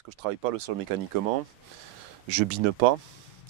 puisque je ne travaille pas le sol mécaniquement, je bine pas,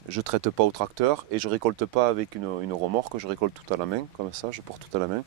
je traite pas au tracteur et je récolte pas avec une, remorque, je récolte tout à la main, comme ça, je porte tout à la main.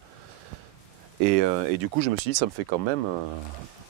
Et, euh, du coup, je me suis dit, ça me fait quand même. Euh,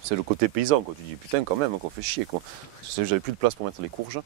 c'est le côté paysan, quoi. Tu dis, putain, quand même, qu'on fait chier, quoi. J'avais plus de place pour mettre les courges.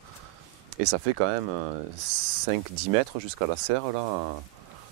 Et ça fait quand même 5-10 mètres jusqu'à la serre, là,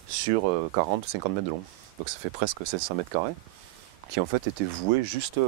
sur 40-50 mètres de long. Donc ça fait presque 500 mètres carrés, qui en fait étaient voués juste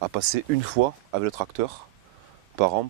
à passer une fois avec le tracteur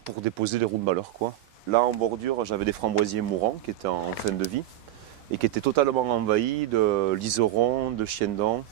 pour déposer les roues de malheur. Quoi. Là en bordure, j'avais des framboisiers mourants qui étaient en fin de vie et qui étaient totalement envahis de liserons, de chiens dents,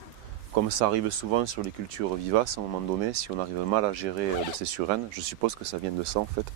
comme ça arrive souvent sur les cultures vivaces à un moment donné, si on arrive mal à gérer euh, de ces surènes, je suppose que ça vient de ça en fait,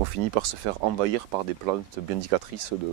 on finit par se faire envahir par des plantes bien indicatrices de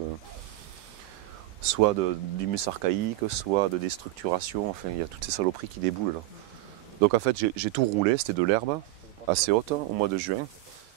soit d'humus archaïque, soit de déstructuration, enfin il y a toutes ces saloperies qui déboulent là. Donc en fait j'ai tout roulé, c'était de l'herbe assez haute au mois de juin.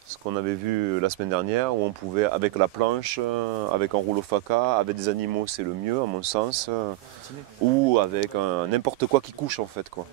Ce qu'on avait vu la semaine dernière, où on pouvait, avec la planche, euh, avec un rouleau faca, avec des animaux, c'est le mieux à mon sens, euh, ou avec n'importe quoi qui couche en fait, quoi,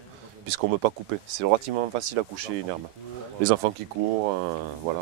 puisqu'on ne veut pas couper. C'est relativement facile à coucher une herbe. Les enfants qui courent, euh, voilà,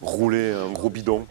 rouler un gros bidon.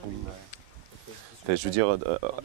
je veux dire,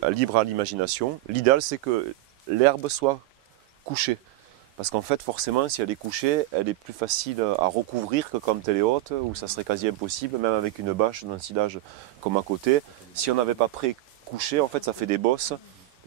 libre à l'imagination. L'idéal, c'est que l'herbe soit couchée. Parce qu'en fait, forcément, si elle est couchée, elle est plus facile à recouvrir que quand elle est haute, où ça serait quasi impossible, même avec une bâche d'un silage comme à côté. Si on n'avait pas pré-couché, en fait, ça fait des bosses.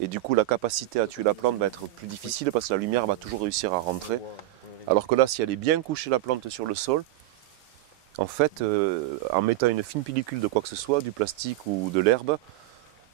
Et du coup, la capacité à tuer la plante va être plus difficile parce que la lumière va toujours réussir à rentrer. Alors que là, si elle est bien couchée, la plante sur le sol, en fait, euh, en mettant une fine pellicule de quoi que ce soit, du plastique ou de l'herbe,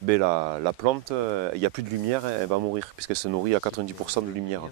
ben la, plante, euh, il n'y a plus de lumière, elle va mourir, puisqu'elle se nourrit à 90% de lumière.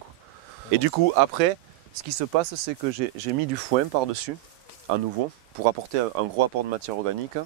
Et du coup, après, ce qui se passe, c'est que j'ai mis du foin par-dessus, à nouveau, pour apporter un gros apport de matière organique.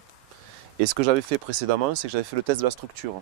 Et ce que j'avais fait précédemment, c'est que j'avais fait le test de la structure.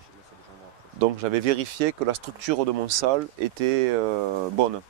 Donc j'avais vérifié que la structure de mon sol était euh, bonne.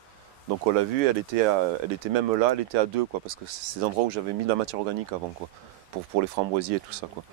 Donc on l'a vu, elle était, elle était même là, elle était à deux, quoi, parce que c'est des endroits où j'avais mis de la matière organique avant, quoi, pour, pour les framboisiers et tout ça. Quoi.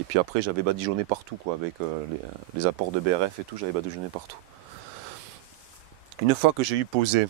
Et puis après, j'avais badigeonné partout, quoi, avec euh, les, apports de BRF et tout, j'avais badigeonné partout. Une fois que j'ai eu posé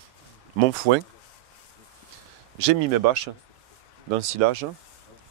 mon foin, j'ai mis mes bâches dans le silage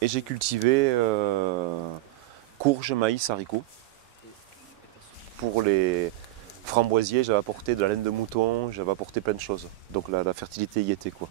et j'ai cultivé euh, courge, maïs, haricots. Pour les framboisiers, j'avais apporté de la laine de mouton, j'avais apporté plein de choses. Donc la, fertilité y était quoi.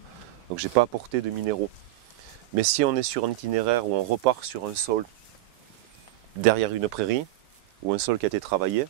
Donc j'ai pas apporté de minéraux. Mais si on est sur un itinéraire où on repart sur un sol derrière une prairie, ou un sol qui a été travaillé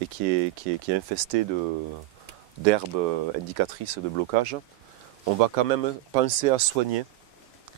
et qui est infesté de, d'herbes indicatrices de blocage, on va quand même penser à soigner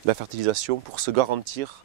la fertilisation pour se garantir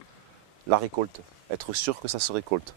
la récolte, être sûr que ça se récolte.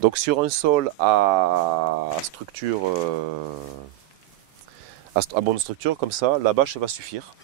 Donc sur un sol à structure, euh, à bonne structure comme ça, la bâche va suffire.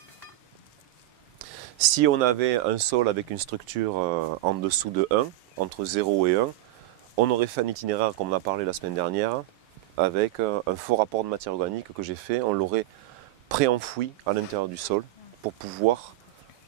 Si on avait un sol avec une structure euh, en dessous de 1, entre 0 et 1, on aurait fait un itinéraire comme on a parlé la semaine dernière, avec un fort apport de matière organique que j'ai fait. On l'aurait pré-enfoui à l'intérieur du sol pour pouvoir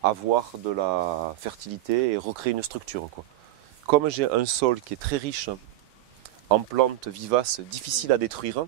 avoir de la fertilité et recréer une structure. Comme j'ai un sol qui est très riche en plantes vivaces difficiles à détruire,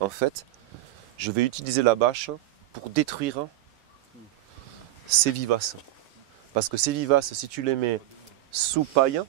en fait, je vais utiliser la bâche pour détruire ces vivaces. Parce que ces vivaces, si tu les mets sous paille,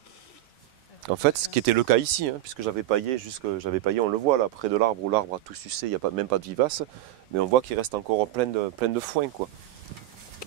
en fait, ce qui était le cas ici, hein, puisque j'avais paillé, jusque, j'avais paillé, on le voit là, près de l'arbre où l'arbre a tout sucé, il n'y a même pas de vivace, mais on voit qu'il reste encore plein de, foin, quoi,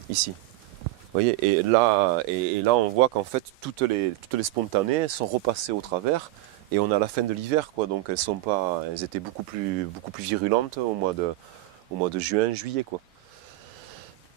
ici. Vous voyez, et là, on voit qu'en fait, toutes les, spontanées sont repassées au travers, et on a la fin de l'hiver, quoi, donc elles, sont pas, elles étaient beaucoup plus, virulentes au mois, de, au mois de juin, juillet, quoi.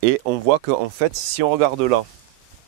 Et on voit qu'en fait, si on regarde là,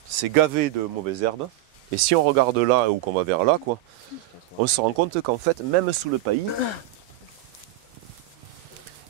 c'est gavé de mauvaises herbes, et si on regarde là ou qu'on va vers là, quoi, on se rend compte qu'en fait, même sous le pays,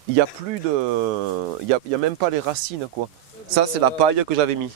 il n'y a plus de. Il n'y a, même pas les racines, quoi. Ça, c'est la paille que j'avais mis.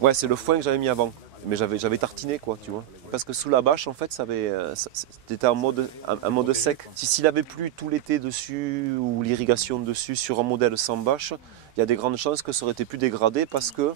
Ouais, c'est le foin que j'avais mis avant. Mais j'avais, tartiné, quoi, tu vois. Parce que sous la bâche, en fait, ça avait, c'était un mode, un, mode sec. Si s'il avait plu tout l'été dessus ou l'irrigation dessus sur un modèle sans bâche, il y a des grandes chances que ça aurait été plus dégradé parce que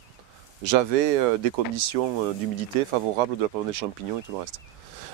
j'avais euh, des conditions euh, d'humidité favorables de la des champignons et tout le reste.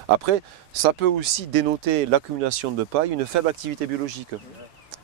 Après, ça peut aussi dénoter l'accumulation de paille, une faible activité biologique.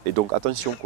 Et donc attention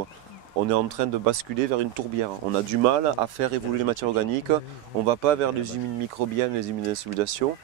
on est en train de basculer vers une tourbière. On a du mal à faire évoluer les matières organiques. On ne va pas vers les humines microbiennes, les humines d'insolidation.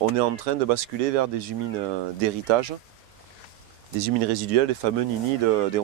On est en train de basculer vers des humines euh, d'héritage, des humines résiduelles, les fameux nini des.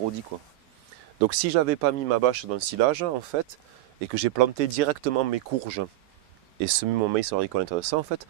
Donc si j'avais pas mis ma bâche dans le silage, en fait, et que j'ai planté directement mes courges et semé mon maïs haricot à l'intérieur en fait,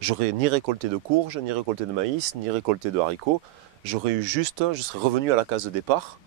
j'aurais ni récolté de courges, ni récolté de maïs, ni récolté de haricots. J'aurais eu juste, je serais revenu à la case de départ,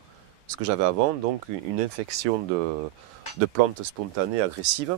ce que j'avais avant, donc une infection de, plantes spontanées agressives,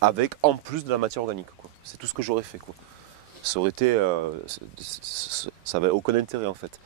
avec en plus de la matière organique. C'est tout ce que j'aurais fait. Ça aurait été, euh, ça n'avait aucun intérêt en fait.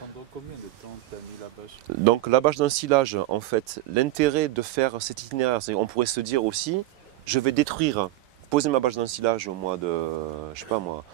Pendant combien de Donc la bâche d'un silage, en fait, l'intérêt de faire cet itinéraire, c'est on pourrait se dire aussi, je vais détruire, poser ma bâche d'un silage au mois de, je sais pas moi,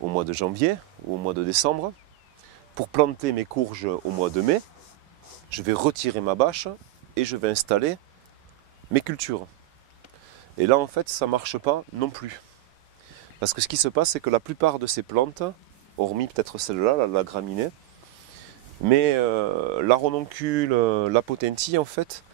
au mois de janvier ou au mois de décembre, pour planter mes courges au mois de mai, je vais retirer ma bâche et je vais installer mes cultures. Et là, en fait, ça ne marche pas non plus. Parce que ce qui se passe, c'est que la plupart de ces plantes, hormis peut-être celle-là, la, graminée, mais euh, la renoncule, euh, la potentille, en fait,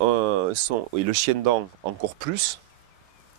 euh, et le chien dent encore plus,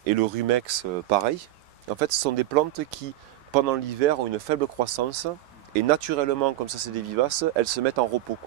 et le rumex pareil, en fait, ce sont des plantes qui, pendant l'hiver, ont une faible croissance, et naturellement, comme ça c'est des vivaces, elles se mettent en repos.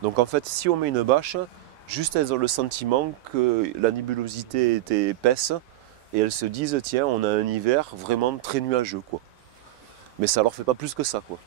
Donc en fait, si on met une bâche, juste elles ont le sentiment que la nébulosité était épaisse, et elles se disent, tiens, on a un hiver vraiment très nuageux. Quoi. Mais ça leur fait pas plus que ça. quoi.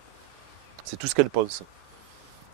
C'est tout ce qu'elles pensent.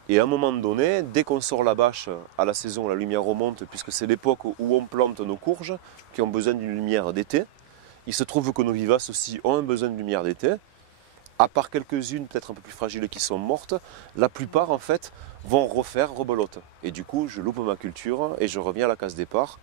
Et à un moment donné, dès qu'on sort la bâche à la saison, la lumière remonte, puisque c'est l'époque où on plante nos courges, qui ont besoin d'une lumière d'été. Il se trouve que nos vivaces aussi ont besoin de lumière d'été. À part quelques-unes, peut-être un peu plus fragiles, qui sont mortes, la plupart, en fait, vont refaire rebelote. Et du coup, je loupe ma culture et je reviens à la case départ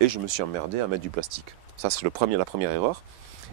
et je me suis emmerdé à mettre du plastique. Ça, c'est la première erreur.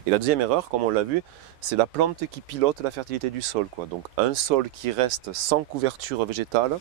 Et la deuxième erreur, comme on l'a vu, c'est la plante qui pilote la fertilité du sol. Donc un sol qui reste sans couverture végétale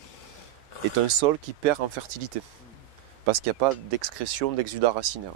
est un sol qui perd en fertilité. Parce qu'il n'y a pas d'excrétion d'exudat racinaire.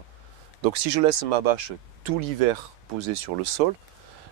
Donc si je laisse ma bâche tout l'hiver posée sur le sol,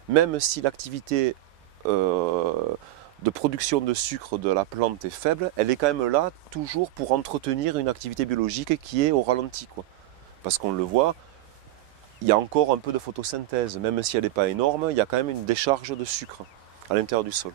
même si l'activité euh, de production de sucre de la plante est faible, elle est quand même là toujours pour entretenir une activité biologique qui est au ralenti. Quoi. Parce qu'on le voit, il y a encore un peu de photosynthèse, même si elle n'est pas énorme, il y a quand même une décharge de sucre à l'intérieur du sol.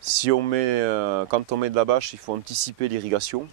Si on met, euh, quand on met de la bâche, il faut anticiper l'irrigation,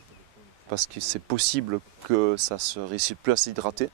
parce que c'est possible que ça se réussisse plus à s'hydrater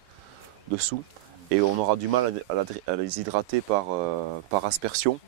dessous, et on aura du mal à, les hydrater par, euh, par aspersion.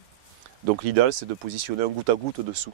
Donc l'idéal c'est de positionner un goutte à goutte dessous.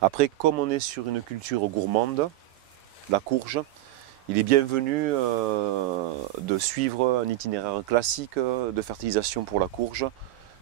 Après, comme on est sur une culture gourmande, la courge, il est bienvenu euh, de suivre un itinéraire classique de fertilisation pour la courge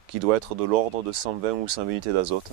qui doit être de l'ordre de 120 ou 120 unités d'azote.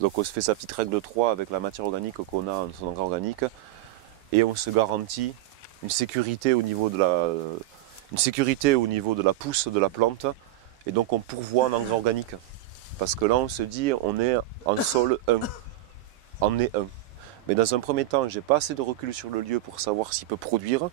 Donc on se fait sa petite règle de 3 avec la matière organique qu'on a en son engrais organique et on se garantit une sécurité au niveau de la, pousse de la plante et donc on pourvoit en engrais organique. Parce que là on se dit on est en sol 1, en est 1. Mais dans un premier temps, je n'ai pas assez de recul sur le lieu pour savoir s'il peut produire.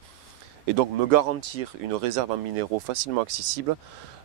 Et donc me garantir une réserve en minéraux facilement accessible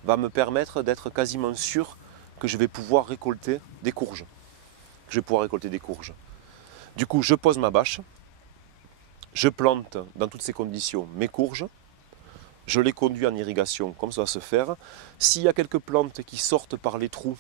va me permettre d'être quasiment sûr que je vais pouvoir récolter des courges. je vais pouvoir récolter des courges. Du coup, je pose ma bâche, je plante dans toutes ces conditions mes courges, je les conduis en irrigation comme ça va se faire. S'il y a quelques plantes qui sortent par les trous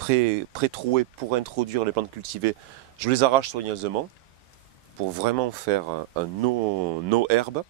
près pré-troués pour introduire les plantes cultivées, je les arrache soigneusement pour vraiment faire un no, no herbe.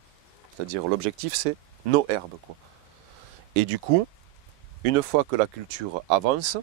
C'est-à-dire l'objectif c'est no herbe. Quoi. Et du coup, une fois que la culture avance,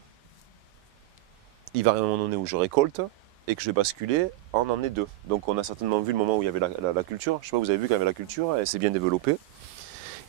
il va avoir un moment donné où je récolte et que je vais basculer en année 2. Donc on a certainement vu le moment où il y avait la, culture. Je sais pas, vous avez vu qu'il y avait la culture, elle s'est bien développée.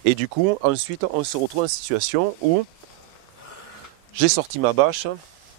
Et du coup, ensuite, on se retrouve en situation où j'ai sorti ma bâche,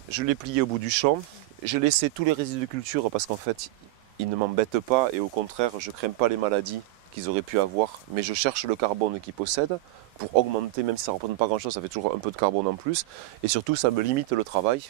je l'ai pliée au bout du champ, j'ai laissé tous les résidus de culture parce qu'en fait, ils ne m'embêtent pas et au contraire, je ne crains pas les maladies qu'ils auraient pu avoir, mais je cherche le carbone qu'ils possèdent pour augmenter, même si ça ne représente pas grand-chose, ça fait toujours un peu de carbone en plus. Et surtout, ça me limite le travail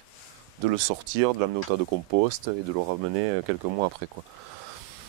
de le sortir, de l'amener au tas de compost et de le ramener quelques mois après. Quoi.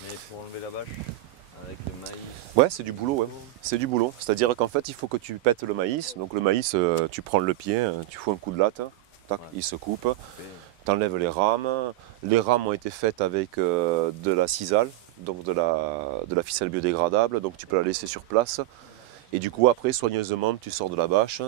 Mais pour enlever la bâche avec le maïs Ouais, c'est du boulot, ouais. C'est du boulot. C'est-à-dire qu'en fait, il faut que tu pètes le maïs. Donc le maïs, euh, tu prends le pied, euh, tu fous un coup de latte, tac, il se coupe. Tu enlèves les rames. Les rames ont été faites avec euh, de la cisale, donc de la, de la ficelle biodégradable, donc tu peux la laisser sur place. Et du coup, après, soigneusement, tu sors de la bâche.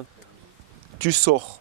Tu sors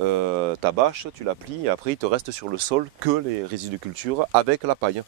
euh, ta bâche, tu la plies, et après, il te reste sur le sol que les résidus de culture avec la paille.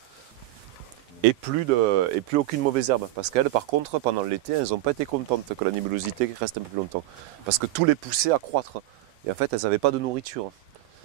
Et plus, de, plus aucune mauvaise herbe. Parce qu'elles, par contre, pendant l'été, elles n'ont pas été contentes que la nébulosité reste un peu plus longtemps. Parce que tout les poussait à croître. Et en fait, elles n'avaient pas de nourriture.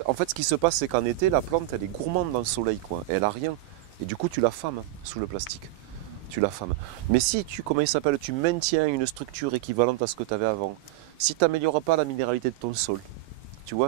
En fait, ce qui se passe, c'est qu'en été, la plante, elle est gourmande dans le soleil, quoi. Elle a rien. Et du coup, tu la fames sous le plastique. Tu la fames. Mais si tu, comment il s'appelle, tu maintiens une structure équivalente à ce que tu avais avant, si tu n'améliores pas la minéralité de ton sol,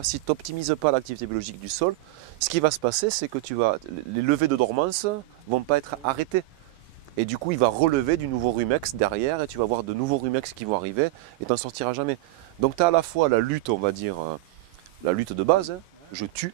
si tu n'optimises pas l'activité biologique du sol, ce qui va se passer, c'est que tu vas, les levées de dormance vont pas être arrêtées. Et du coup, il va relever du nouveau rumex derrière et tu vas voir de nouveaux rumex qui vont arriver et tu n'en sortiras jamais. Donc tu as à la fois la lutte, on va dire, euh, la lutte de base, hein, je tue.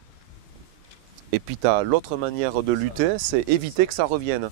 Et puis tu as l'autre manière de lutter, c'est éviter que ça revienne.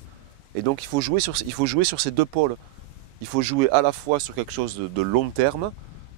Et donc il faut jouer sur ces deux pôles. Il faut jouer à la fois sur quelque chose de, long terme,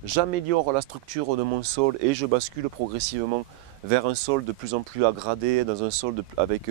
j'améliore la structure de mon sol et je bascule progressivement vers un sol de plus en plus aggradé, dans un sol avec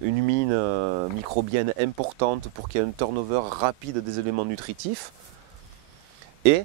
une mine euh, microbienne importante pour qu'il y ait un turnover rapide des éléments nutritifs. Et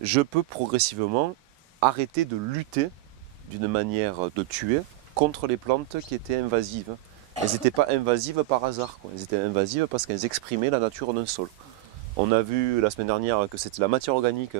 je peux progressivement arrêter de lutter d'une manière de tuer contre les plantes qui étaient invasives. Elles n'étaient pas invasives par hasard, elles étaient invasives parce qu'elles exprimaient la nature d'un sol. On a vu la semaine dernière que c'était la matière organique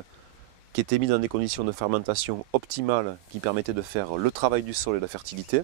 qui était mise dans des conditions de fermentation optimales qui permettaient de faire le travail du sol et la fertilité.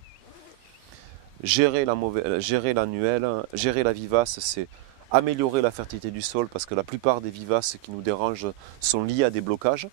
Gérer la mauvaise, gérer l'annuel, gérer la vivace, c'est améliorer la fertilité du sol parce que la plupart des vivaces qui nous dérangent sont liées à des blocages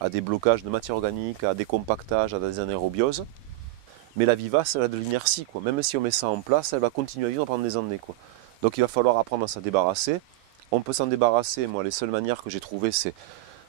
à des blocages de matière organique, à des compactages, à des anaérobioses. Mais la vivace, elle a de l'inertie. Quoi. Même si on met ça en place, elle va continuer à vivre pendant des années. Quoi. Donc il va falloir apprendre à s'en débarrasser. On peut s'en débarrasser. Moi, les seules manières que j'ai trouvées, c'est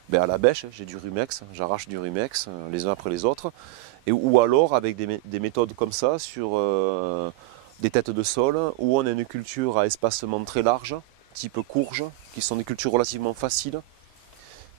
ben, à la bêche. J'ai du rumex, j'arrache du rumex euh, les uns après les autres. Et, ou alors avec des, méthodes comme ça, sur euh, des têtes de sol, où on a une culture à espacement très large, type courge, qui sont des cultures relativement faciles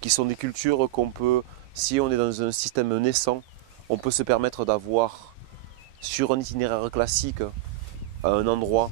qui sont des cultures qu'on peut, si on est dans un système naissant, on peut se permettre d'avoir sur un itinéraire classique un endroit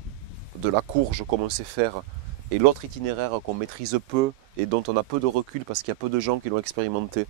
de la courge comme on sait faire et l'autre itinéraire qu'on maîtrise peu et dont on a peu de recul parce qu'il y a peu de gens qui l'ont expérimenté,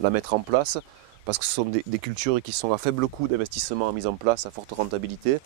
la mettre en place parce que ce sont des, cultures qui sont à faible coût d'investissement à mise en place, à forte rentabilité.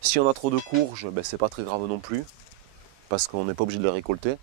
Si on a trop de courges, ben, c'est pas très grave non plus parce qu'on n'est pas obligé de les récolter.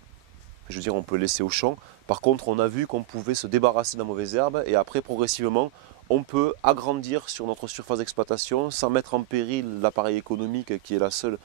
Je veux dire, on peut laisser au champ. Par contre, on a vu qu'on pouvait se débarrasser de la mauvaise herbe et après, progressivement, on peut agrandir sur notre surface d'exploitation sans mettre en péril l'appareil économique qui est la seule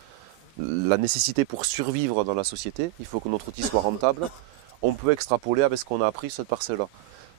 la nécessité pour survivre dans la société. Il faut que notre outil soit rentable. On peut extrapoler avec ce qu'on a appris sur cette parcelle-là.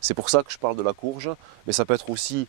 C'est pour ça que je parle de la courge, mais ça peut être aussi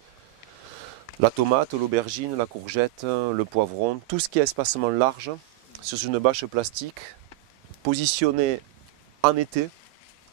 la tomate, l'aubergine, la courgette, le poivron, tout ce qui est espacement large sur une bâche plastique, positionné en été,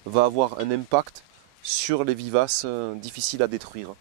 va avoir un impact sur les vivaces euh, difficiles à détruire.